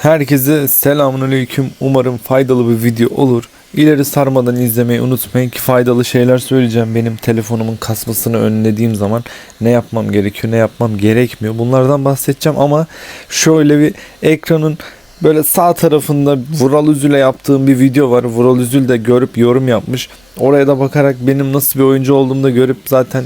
Herkese selamünaleyküm. Umarım faydalı bir video olur. İleri sarmadan izlemeyi unutmayın ki faydalı şeyler söyleyeceğim. Benim telefonumun kasmasını önlediğim zaman ne yapmam gerekiyor, ne yapmam gerekmiyor. Bunlardan bahsedeceğim ama şöyle bir ekranın böyle sağ tarafında Vural Üzül'e yaptığım bir video var. Vural Üzül de görüp yorum yapmış. Oraya da bakarak benim nasıl bir oyuncu olduğumu da görüp zaten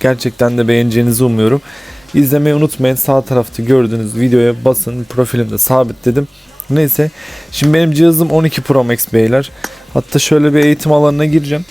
gerçekten de beğeneceğinizi umuyorum. İzlemeyi unutmayın. Sağ tarafta gördüğünüz videoya basın. Profilimde sabitledim. Neyse. Şimdi benim cihazım 12 Pro Max beyler. Hatta şöyle bir eğitim alanına gireceğim.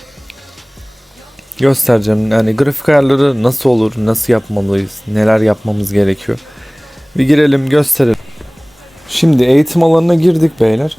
Göstereceğim. Yani grafik ayarları nasıl olur? Nasıl yapmalıyız? Neler yapmamız gerekiyor? Bir girelim gösterelim. Şimdi eğitim alanına girdik beyler.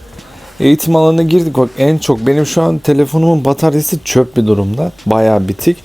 Eğitim alanına girdik. Bak en çok benim şu an telefonumun bataryası çöp bir durumda. Bayağı bitik.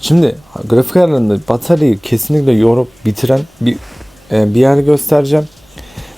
Şimdi grafik ayarlarında bataryayı kesinlikle yorup bitiren bir e, bir yer göstereceğim.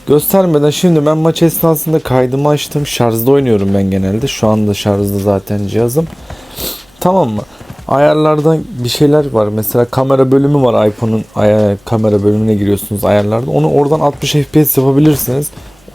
Göstermeden şimdi ben maç esnasında kaydımı açtım. Şarjda oynuyorum ben genelde. Şu anda şarjda zaten cihazım. Tamam mı? Ayarlarda bir şeyler var. Mesela kamera bölümü var iPhone'un kamera bölümüne giriyorsunuz ayarlarda. Onu oradan 60 FPS yapabilirsiniz.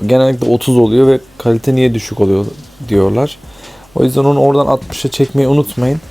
Genellikle 30 oluyor ve kalite niye düşük oluyor diyorlar. O yüzden onu oradan 60'a çekmeyi unutmayın.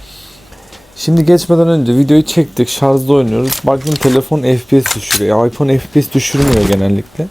Şimdi geçmeden önce videoyu çektik. Şarjda oynuyoruz. Baktım telefon FPS düşürüyor. iPhone FPS düşürmüyor genellikle.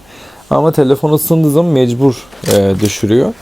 Ama telefon ısındığı zaman mecbur e, düşürüyor.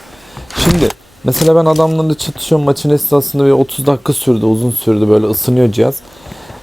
Şimdi mesela ben adamlarla çatışıyorum maçın esnasında bir 30 dakika sürdü uzun sürdü böyle ısınıyor cihaz.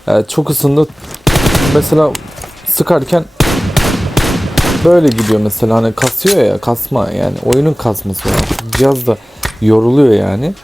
E, çok ısındı. Mesela sıkarken böyle gidiyor mesela hani kasıyor ya kasma yani oyunun kasması var. Cihaz da yoruluyor yani.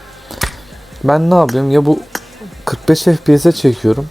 Ben ne yapıyorum ya bu 45 FPS'e çekiyorum.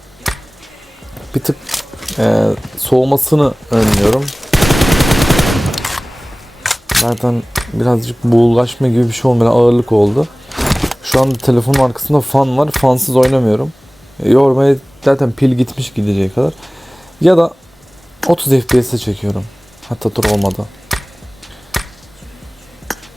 Bir tık e, soğumasını önlüyorum. Zaten birazcık buğulaşma gibi bir şey olmayan ağırlık oldu. Şu anda telefonun arkasında fan var. Fansız oynamıyorum. E, yormaya zaten pil gitmiş gideceği kadar. Ya da 30 FPS'e çekiyorum. Hatta dur olmadı.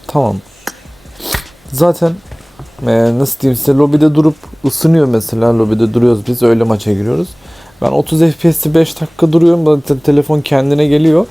Tamam. Zaten e, nasıl diyeyim size lobide durup ısınıyor mesela lobide duruyoruz biz öyle maça giriyoruz. Ben 30 FPS'te 5 dakika duruyorum zaten telefon kendine geliyor.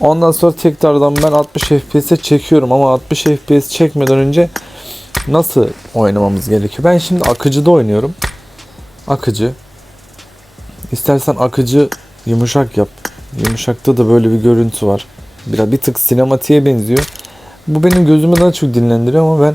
Ondan sonra tekrardan ben 60 FPS'e çekiyorum ama 60 FPS çekmeden önce nasıl oynamamız gerekiyor? Ben şimdi akıcıda oynuyorum. Akıcı. İstersen akıcı yumuşak yap. Yumuşakta da böyle bir görüntü var. Biraz bir tık sinematiğe benziyor. Bu benim gözümü daha çok dinlendiriyor ama ben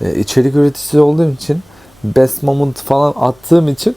e, içerik üreticisi olduğum için best moment falan attığım için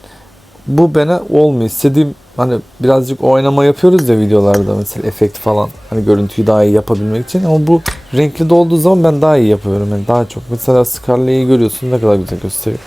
bu bana olmuyor. İstediğim hani birazcık oynama yapıyoruz ya videolarda mesela efekt falan hani görüntüyü daha iyi yapabilmek için ama bu renkli de olduğu zaman ben daha iyi yapıyorum yani daha çok. Mesela Scarlet'i görüyorsun ne kadar güzel gösteriyor.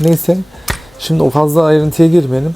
Neyse şimdi o fazla ayrıntıya girmeyelim.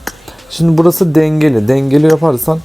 Şimdi burası dengeli. Dengeli yaparsan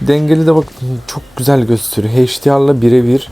dengeli de bak çok güzel gösteriyor. HDR'la birebir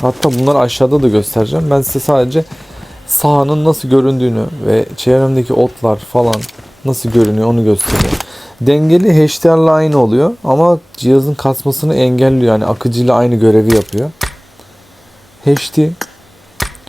Hatta bunları aşağıda da göstereceğim. Ben size sadece sahanın nasıl göründüğünü ve çevremdeki otlar falan nasıl görünüyor onu gösteriyor. Dengeli HDR'la aynı oluyor ama cihazın kasmasını engelliyor. Yani akıcıyla aynı görevi yapıyor. HD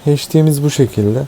HD'miz bu şekilde.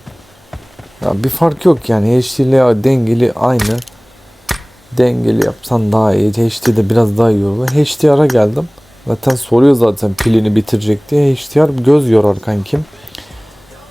Ya bir fark yok yani HD ile dengeli aynı. Dengeli yapsan daha iyi. HD'de biraz daha iyi olur. HDR'a geldim. Zaten soruyor zaten pilini bitirecek diye. HDR göz yorar kankim.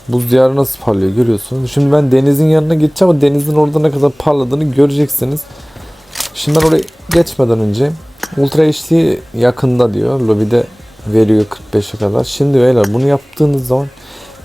Buz diyarı nasıl parlıyor görüyorsunuz. Şimdi ben denizin yanına gideceğim ama denizin orada ne kadar parladığını göreceksiniz. Şimdi ben oraya geçmeden önce Ultra HD yakında diyor. Lobide veriyor 45'e kadar. Şimdi öyle bunu yaptığınız zaman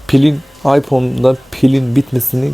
pilin iPhone'da pilin bitmesini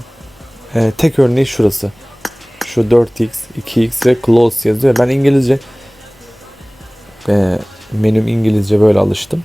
e, tek örneği şurası. Şu 4x, 2x ve close yazıyor. Ben İngilizce e, menüm İngilizce böyle alıştım.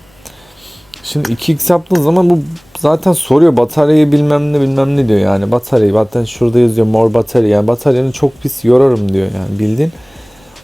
Şimdi 2x yaptığın zaman bu zaten soruyor bataryayı bilmem ne bilmem ne diyor yani bataryayı zaten şurada yazıyor more battery yani bataryanı çok pis yorarım diyor yani bildiğin.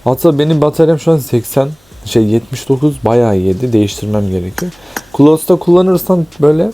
Hatta benim bataryam şu an 80 şey 79 bayağı yedi değiştirmem gerekiyor. Close'da kullanırsan böyle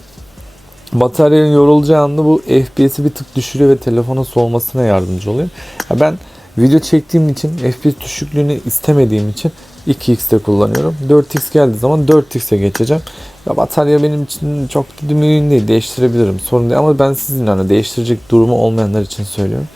bataryanın yorulacağı anda bu FPS'i bir tık düşürüyor ve telefonun soğumasına yardımcı oluyor. Ya ben video çektiğim için FPS düşüklüğünü istemediğim için 2x'te kullanıyorum. 4x geldiği zaman 4x'e geçeceğim. Ya batarya benim için çok da mühim değil. Değiştirebilirim. Sorun değil. Ama ben sizin hani değiştirecek durumu olmayanlar için söylüyorum.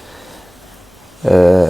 Ee,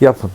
yapın.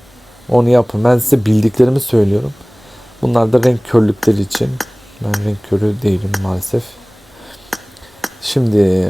Onu yapın. Ben size bildiklerimi söylüyorum. Bunlar da renk körlükleri için. Ben renk körü değilim maalesef. Şimdi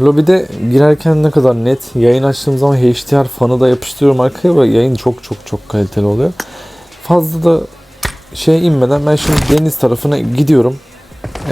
lobide girerken ne kadar net. Yayın açtığım zaman HDR fanı da yapıştırıyorum arkaya ve yayın çok çok çok kaliteli oluyor. Fazla da şey inmeden ben şimdi deniz tarafına gidiyorum.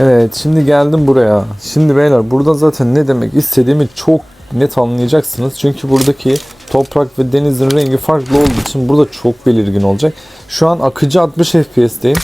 Evet şimdi geldim buraya. Şimdi beyler burada zaten ne demek istediğimi çok net anlayacaksınız. Çünkü buradaki toprak ve denizin rengi farklı olduğu için burada çok belirgin olacak. Şu an akıcı 60 FPS'teyim.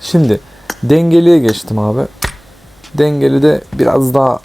Şimdi dengeliye geçtim abi. Dengeli de biraz daha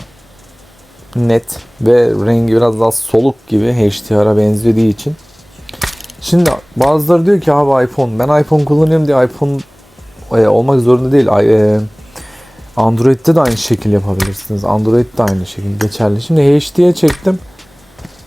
net ve rengi biraz daha soluk gibi HDR'a benzediği için. Şimdi bazıları diyor ki abi iPhone ben iPhone kullanıyorum diye iPhone e, olmak zorunda değil. E, Android'de de aynı şekil yapabilirsiniz. Android de aynı şekil geçerli. Şimdi HD'ye çektim.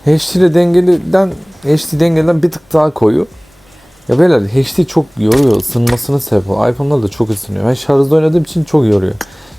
HD ile dengeliden HD dengeliden bir tık daha koyu. Ya beyler HD çok yoruyor. ısınmasını sebep oluyor. iPhone'lar da çok ısınıyor. Ben şarjda oynadığım için çok yoruyor.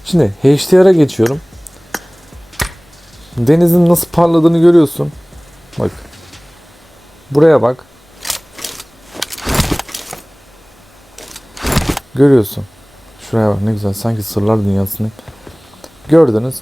Şimdi HDR'a geçiyorum. Denizin nasıl parladığını görüyorsun. Bak. Buraya bak. Görüyorsun. Şuraya bak ne güzel. Sanki sırlar dünyasını. Gördünüz.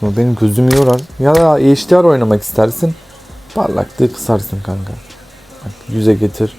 Şimdi benim gözümü yorar. Ya da HDR oynamak istersin. Parlaklığı kısarsın kanka. Bak, yüze getir.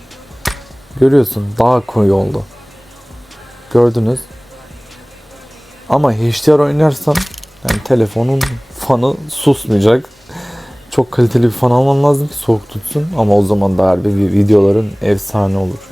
Görüyorsun daha koyu oldu. Gördünüz. Ama HDR oynarsan yani telefonun fanı susmayacak. Çok kaliteli bir fan alman lazım ki soğuk tutsun. Ama o zaman da harbi videoların efsane olur.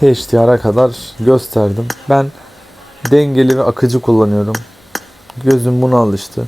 HDR'a kadar gösterdim. Ben dengeli ve akıcı kullanıyorum. Gözüm buna alıştı.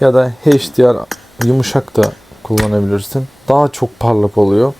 Ya da HDR yumuşak da kullanabilirsin. Daha çok parlak oluyor.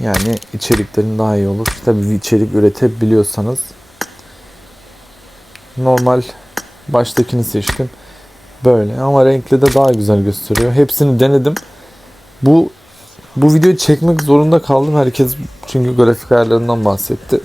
Yani içeriklerin daha iyi olur. Tabii içerik üretebiliyorsanız. Normal baştakini seçtim. Böyle ama renkli de daha güzel gösteriyor. Hepsini denedim. Bu bu videoyu çekmek zorunda kaldım. Herkes çünkü grafik ayarlarından bahsetti.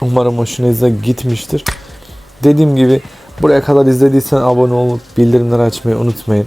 Umarım hoşunuza gitmiştir. Dediğim gibi buraya kadar izlediysen abone olup bildirimleri açmayı unutmayın.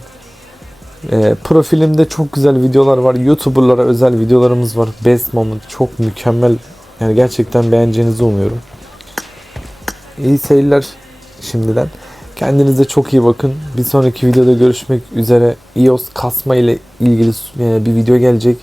Ee, profilimde çok güzel videolar var. YouTuber'lara özel videolarımız var. Best Moment çok mükemmel. Yani gerçekten beğeneceğinizi umuyorum. İyi seyirler şimdiden. Kendinize çok iyi bakın. Bir sonraki videoda görüşmek üzere. iOS kasma ile ilgili bir video gelecek.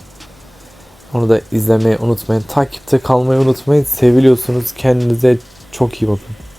Onu da izlemeyi unutmayın. Takipte kalmayı unutmayın. Seviliyorsunuz. Kendinize çok iyi bakın.